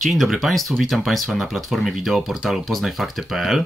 Dzień dobry Państwu, witam Państwa na platformie wideo portalu poznajfakty.pl.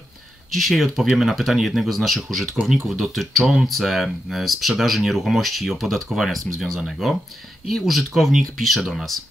Dzisiaj odpowiemy na pytanie jednego z naszych użytkowników dotyczące e, sprzedaży nieruchomości i opodatkowania z tym związanego. I użytkownik pisze do nas.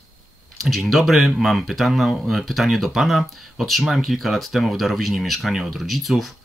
Dzień dobry, mam pytano, e, pytanie do Pana. Otrzymałem kilka lat temu w darowiźnie mieszkanie od rodziców.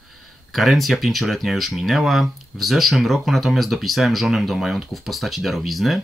Karencja pięcioletnia już minęła. W zeszłym roku natomiast dopisałem żonę do majątku w postaci darowizny.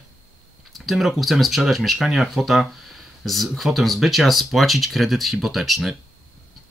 W tym roku chcemy sprzedać mieszkanie, a kwota z, kwotę zbycia spłacić kredyt hipoteczny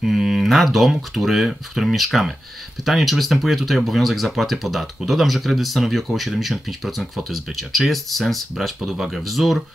mm, na dom, który, w którym mieszkamy. Pytanie, czy występuje tutaj obowiązek zapłaty podatku? Dodam, że kredyt stanowi około 75% kwoty zbycia. Czy jest sens brać pod uwagę wzór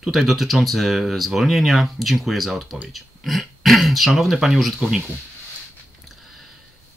tutaj dotyczący zwolnienia? Dziękuję za odpowiedź. Szanowny panie użytkowniku,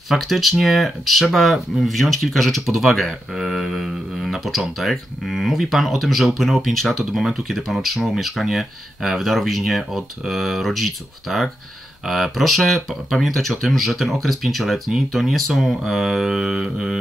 faktycznie trzeba wziąć kilka rzeczy pod uwagę yy, na początek. Mówi Pan o tym, że upłynęło 5 lat od momentu, kiedy Pan otrzymał mieszkanie e, w darowiźnie od e, rodziców, tak? E, proszę pamiętać o tym, że ten okres pięcioletni to nie są,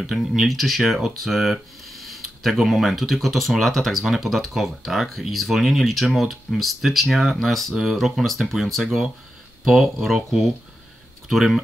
to nie liczy się od tego momentu, tylko to są lata tak zwane podatkowe, tak? I zwolnienie liczymy od stycznia roku następującego po roku, w którym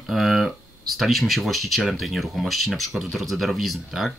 staliśmy się właścicielem tej nieruchomości, na przykład w drodze darowizny, tak?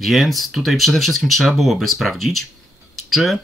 Więc tutaj przede wszystkim trzeba byłoby sprawdzić, czy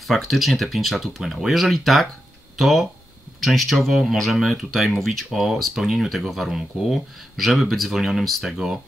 faktycznie te 5 lat upłynęło. Jeżeli tak, to częściowo możemy tutaj mówić o spełnieniu tego warunku, żeby być zwolnionym z tego,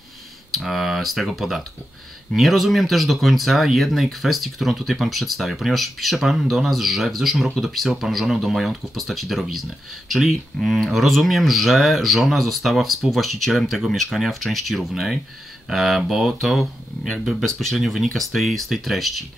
e, z tego podatku. Nie rozumiem też do końca jednej kwestii, którą tutaj Pan przedstawia, ponieważ pisze Pan do nas, że w zeszłym roku dopisał Pan żonę do majątku w postaci darowizny. Czyli mm, rozumiem, że żona została współwłaścicielem tego mieszkania w części równej, e, bo to jakby bezpośrednio wynika z tej, z tej treści.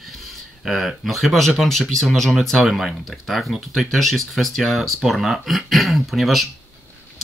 E, no chyba, że Pan przepisał na żonę cały majątek, tak? No tutaj też jest kwestia sporna, ponieważ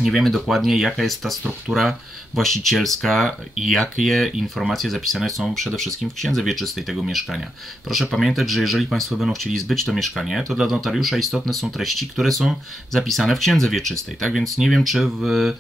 nie wiemy dokładnie, jaka jest ta struktura właścicielska i jakie informacje zapisane są przede wszystkim w księdze wieczystej tego mieszkania. Proszę pamiętać, że jeżeli Państwo będą chcieli zbyć to mieszkanie, to dla notariusza istotne są treści, które są zapisane w księdze wieczystej. Tak więc nie wiem, czy w,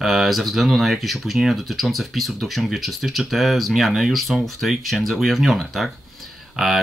e, ze względu na jakieś opóźnienia dotyczące wpisów do ksiąg wieczystych, czy te zmiany już są w tej księdze ujawnione, tak?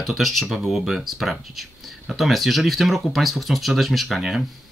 To też trzeba byłoby sprawdzić. Natomiast jeżeli w tym roku Państwo chcą sprzedać mieszkanie, E,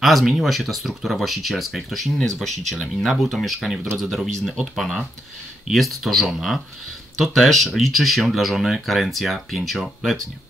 a zmieniła się ta struktura właścicielska i ktoś inny jest właścicielem i nabył to mieszkanie w drodze darowizny od pana, jest to żona, to też liczy się dla żony karencja pięcioletnia.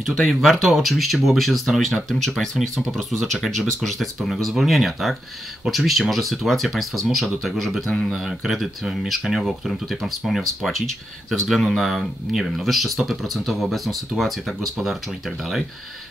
I tutaj warto oczywiście byłoby się zastanowić nad tym, czy Państwo nie chcą po prostu zaczekać, żeby skorzystać z pełnego zwolnienia, tak? Oczywiście, może sytuacja Państwa zmusza do tego, żeby ten e, kredyt mieszkaniowy, o którym tutaj Pan wspomniał, spłacić, ze względu na, nie wiem, no wyższe stopy procentowe, obecną sytuację, tak gospodarczą i tak dalej,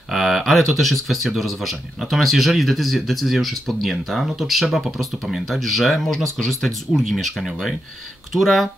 e, ale to też jest kwestia do rozważenia. Natomiast jeżeli decyzja, decyzja już jest podjęta, no to trzeba po prostu pamiętać, że można skorzystać z ulgi mieszkaniowej, która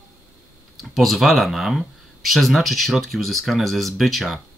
pozwala nam przeznaczyć środki uzyskane ze zbycia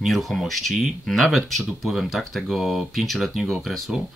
nieruchomości, nawet przed upływem tak, tego pięcioletniego okresu,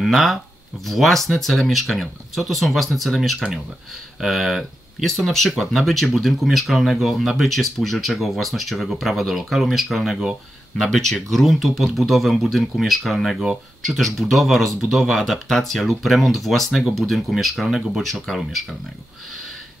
na własne cele mieszkaniowe. Co to są własne cele mieszkaniowe? E, jest to na przykład nabycie budynku mieszkalnego, nabycie spółdzielczego własnościowego prawa do lokalu mieszkalnego, nabycie gruntu pod budowę budynku mieszkalnego, czy też budowa, rozbudowa, adaptacja lub remont własnego budynku mieszkalnego bądź lokalu mieszkalnego.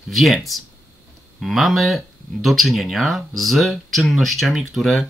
Więc mamy do czynienia z czynnościami, które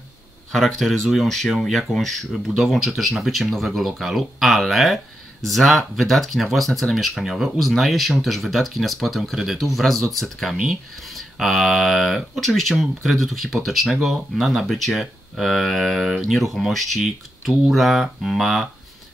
charakteryzują się jakąś budową czy też nabyciem nowego lokalu, ale za wydatki na własne cele mieszkaniowe uznaje się też wydatki na spłatę kredytów wraz z odsetkami, oczywiście kredytu hipotecznego na nabycie e, nieruchomości, która ma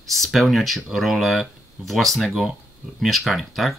spełniać rolę własnego mieszkania, tak?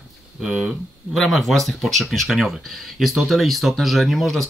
W ramach własnych potrzeb mieszkaniowych. Jest to o tyle istotne, że nie można e,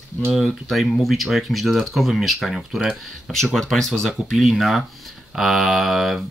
tutaj mówić o jakimś dodatkowym mieszkaniu, które na przykład Państwo zakupili na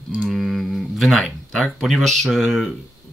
mm, wynajem, tak? ponieważ e,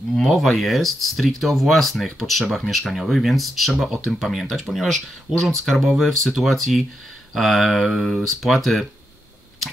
mowa jest stricte o własnych potrzebach mieszkaniowych, więc trzeba o tym pamiętać, ponieważ Urząd Skarbowy w sytuacji e, spłaty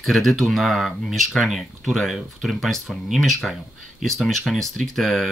kredytu na mieszkanie, które, w którym Państwo nie mieszkają, jest to mieszkanie stricte e,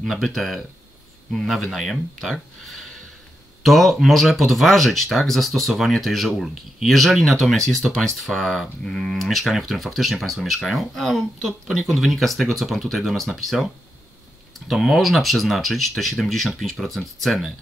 nabyte na wynajem, tak? to może podważyć tak, zastosowanie tejże ulgi. Jeżeli natomiast jest to Państwa mm, mieszkanie, w którym faktycznie Państwo mieszkają, a to poniekąd wynika z tego, co Pan tutaj do nas napisał, to można przeznaczyć te 75% ceny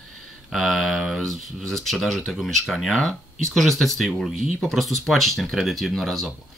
ze sprzedaży tego mieszkania i skorzystać z tej ulgi i po prostu spłacić ten kredyt jednorazowo.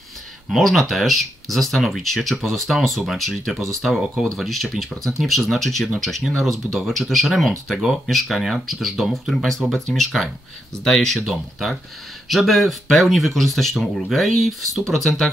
Można też zastanowić się, czy pozostałą sumę, czyli te pozostałe około 25%, nie przeznaczyć jednocześnie na rozbudowę, czy też remont tego mieszkania, czy też domu, w którym Państwo obecnie mieszkają. Zdaje się domu, tak? Żeby w pełni wykorzystać tą ulgę i w 100%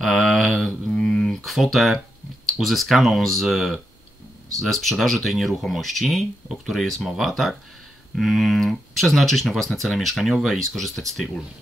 e, mm, kwotę uzyskaną z, ze sprzedaży tej nieruchomości, o której jest mowa, tak? Mm, przeznaczyć na własne cele mieszkaniowe i skorzystać z tej ulgi.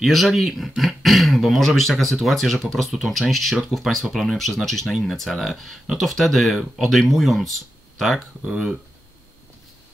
Jeżeli, bo może być taka sytuacja, że po prostu tą część środków państwo planuje przeznaczyć na inne cele, no to wtedy odejmując tak, y,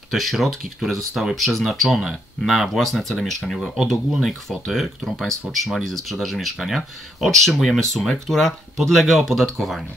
te środki, które zostały przeznaczone na własne cele mieszkaniowe od ogólnej kwoty, którą Państwo otrzymali ze sprzedaży mieszkania, otrzymujemy sumę, która podlega opodatkowaniu.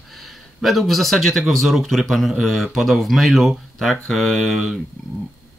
Według w zasadzie tego wzoru, który Pan y, podał w mailu, tak, y,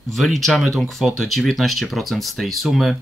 wyliczamy tą kwotę 19% z tej sumy,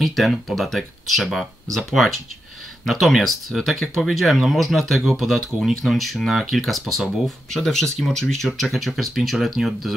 i ten podatek trzeba zapłacić. Natomiast, tak jak powiedziałem, no można tego podatku uniknąć na kilka sposobów. Przede wszystkim oczywiście odczekać okres pięcioletni od e,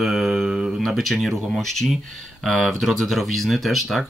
nabycia nieruchomości e, w drodze darowizny też, tak?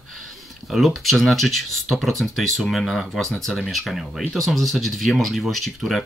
Lub przeznaczyć 100% tej sumy na własne cele mieszkaniowe. I to są w zasadzie dwie możliwości, które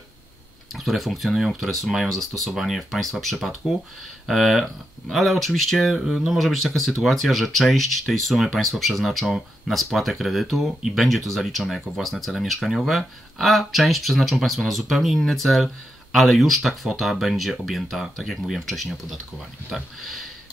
które funkcjonują, które mają zastosowanie w Państwa przypadku, e, ale oczywiście e, no, może być taka sytuacja, że część tej sumy Państwo przeznaczą na spłatę kredytu i będzie to zaliczone jako własne cele mieszkaniowe, a część przeznaczą Państwo na zupełnie inny cel, ale już ta kwota będzie objęta, tak jak mówiłem wcześniej, opodatkowaniem. Tak?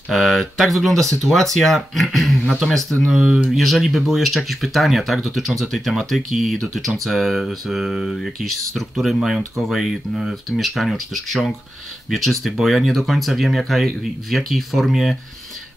E, tak wygląda sytuacja. Natomiast no, jeżeli by były jeszcze jakieś pytania tak, dotyczące tej tematyki, dotyczące e, jakiejś struktury majątkowej no, w tym mieszkaniu, czy też ksiąg wieczystych, bo ja nie do końca wiem, jaka, w jakiej formie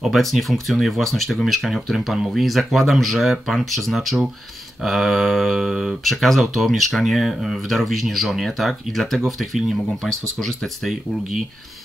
obecnie funkcjonuje własność tego mieszkania, o którym Pan mówi. Zakładam, że Pan przeznaczył e, przekazał to mieszkanie w darowiźnie żonie, tak? I dlatego w tej chwili nie mogą Państwo skorzystać z tej ulgi E,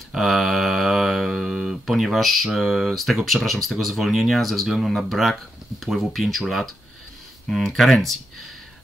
ponieważ e, z tego, przepraszam, z tego zwolnienia ze względu na brak upływu 5 lat mm, karencji.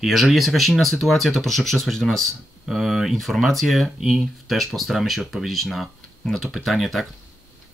Jeżeli jest jakaś inna sytuacja, to proszę przesłać do nas e, informacje i też postaramy się odpowiedzieć na, na to pytanie, tak?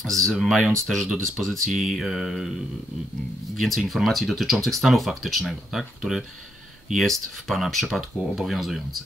Z, mając też do dyspozycji więcej informacji dotyczących stanu faktycznego, tak? który jest w Pana przypadku obowiązujący.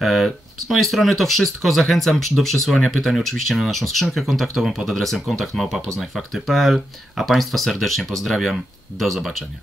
E, z mojej strony to wszystko. Zachęcam do przesyłania pytań oczywiście na naszą skrzynkę kontaktową pod adresem kontaktmałpa.poznajfakty.pl a Państwa serdecznie pozdrawiam. Do zobaczenia.